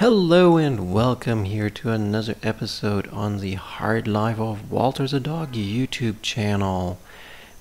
Hello and welcome here to another episode on the Hard Life of Walter the Dog YouTube channel.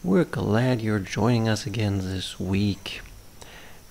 We're glad you're joining us again this week.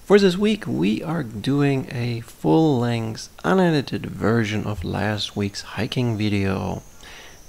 For this week, we are doing a full length, unedited version of last week's hiking video.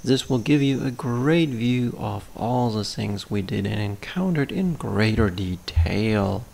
This will give you a great view of all the things we did and encountered in greater detail.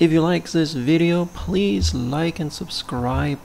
If you like this video, please like and subscribe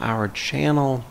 our channel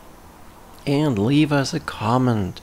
and leave us a comment.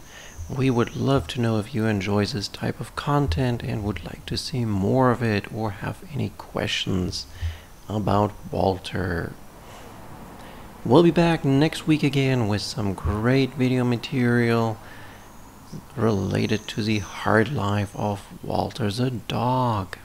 We would love to know if you enjoy this type of content and would like to see more of it or have any questions about Walter. We'll be back next week again with some great video material related to the hard life of Walter the dog.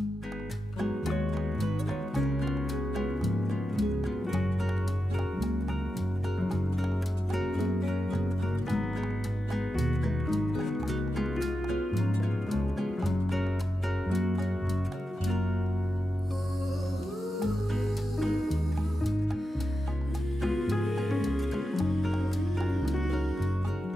You.